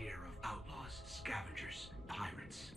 of outlaws, scavengers, pirates.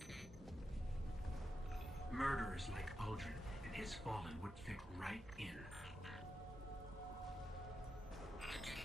Murderers like Uldren and his fallen would fit right in.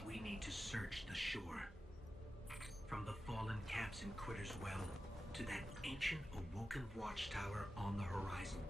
We need to search the shore. From the fallen camps in Quitter's Well to that ancient awoken watchtower on the horizon.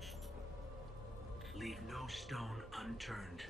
Leave no stone unturned.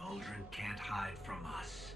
Uldren can't hide from us.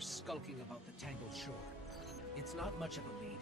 Are skulking about the Tangled Shore. It's not much of a lead,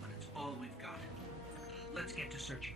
But it's all we've got. Let's get to searching.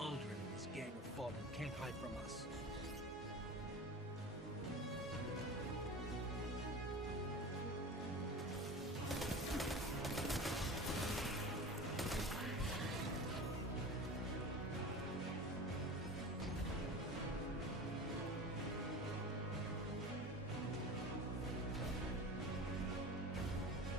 Uldren and his gang of fallen can't hide from us.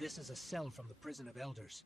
This is a cell from the Prison of Elders,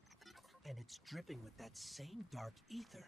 and it's dripping with that same dark ether.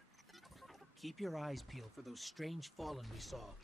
Keep your eyes peeled for those strange fallen we saw.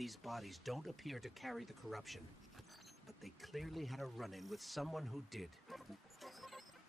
These bodies don't appear to carry the corruption, but they clearly had a run-in with someone who did.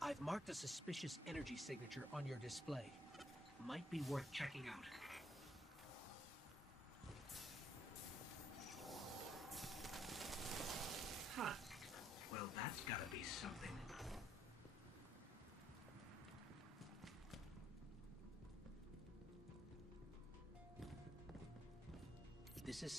I've marked a suspicious energy signature on your display. Might be worth checking out.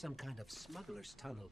Some kind of smuggler's tunnel.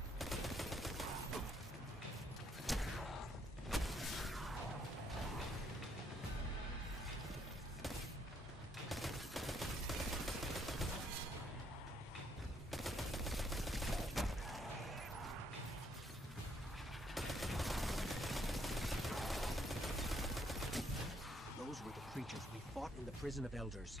In the Prison of Elders.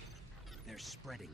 They're spreading.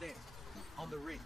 There, on the ridge.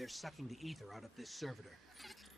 They're sucking the ether out of this servitor,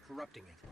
corrupting it.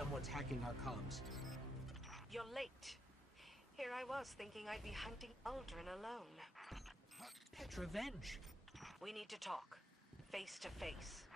Someone's hacking our comms. You're late. Here I was thinking I'd be hunting Uldren alone. Petra Venj! We need to talk. Face to face.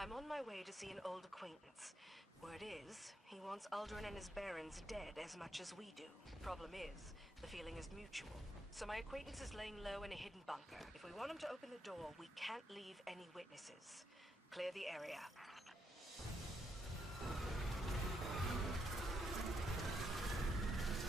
I'm on my way to see an old acquaintance. Word is, he wants Uldren and his barons dead as much as we do. Problem is, the feeling is mutual. So my acquaintance is laying low in a hidden bunker. If we want him to open the door, we can't leave any witnesses. Clear the area.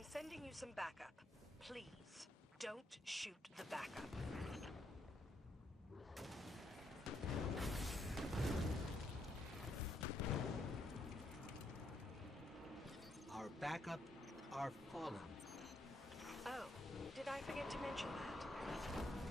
I'm sending you some backup. Please, don't shoot the backup. Our backup are fallen. Oh, did I forget to mention that?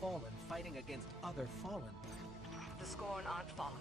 Fallen fighting against other Fallen? The Scorn aren't fallen.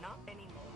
Not anymore.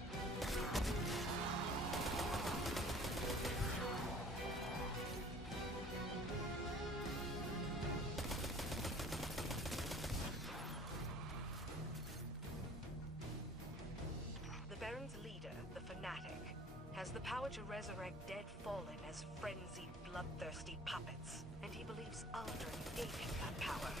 Baron's leader, the Fanatic, has the power to resurrect dead fallen as frenzied, bloodthirsty puppets. And he believes Uldren gave him that power.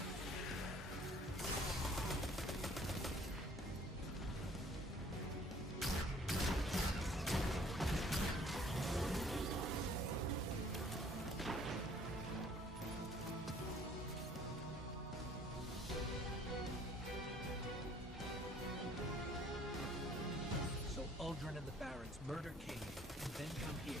So Uldren and the Barons murder Cayde and then come here.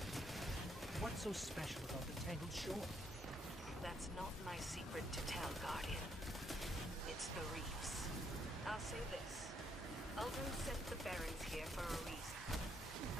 What's so special about the Tangled Shore? That's not my secret to tell, Guardian. It's the reefs. I'll say this. Uldren sent the Barons here for a reason.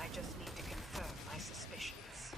I just need to confirm my suspicions.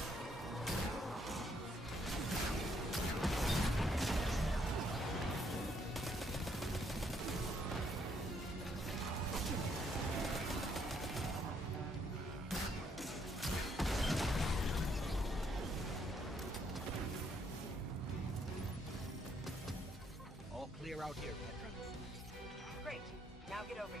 Clear out here, Petra. Great. Now get over here.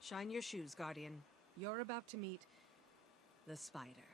Shine your shoes, Guardian. You're about to meet the spider.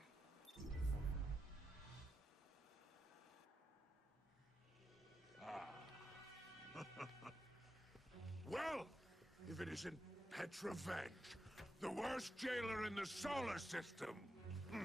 Ah. Well, if it isn't Petra Venj, the worst jailer in the solar system.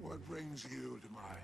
what brings you to my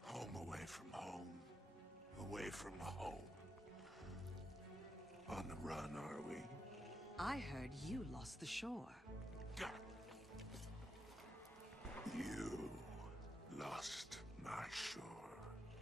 home away from home? Away from home. On the run, are we? I heard you lost the shore. You lost my shore.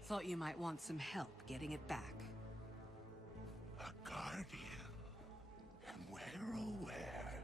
Thought you might want some help getting it back. A guardian. And where, oh where,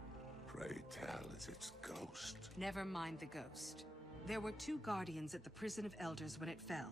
pray tell, is its ghost? Never mind the ghost. There were two guardians at the Prison of Elders when it fell.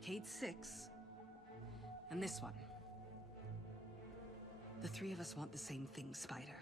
Cayde Six, and this one. The three of us want the same thing, Spider.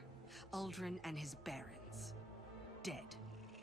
Uldren and his barons. Dead.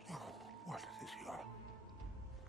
Oh, what is your...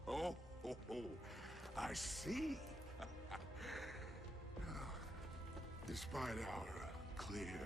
Oh, oh, oh, I see. Despite our clear,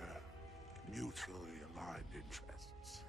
mutually aligned interests,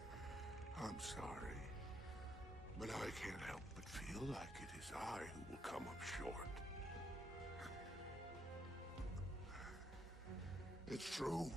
I'm sorry, but I can't help but feel like it is I who will come up short. It's true.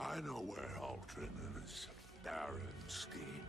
I know where Uldren and his Baron scheme.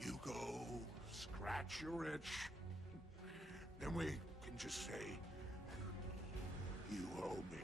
You go, scratch your itch. Then we can just say, you owe me.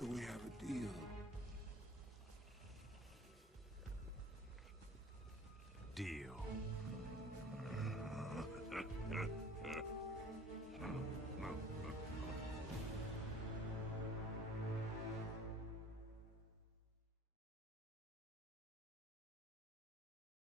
Do we have a deal?